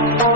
Thank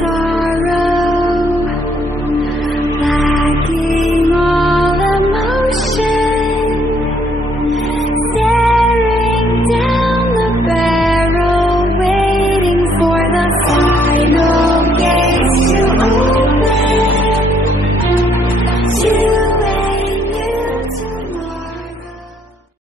sorry.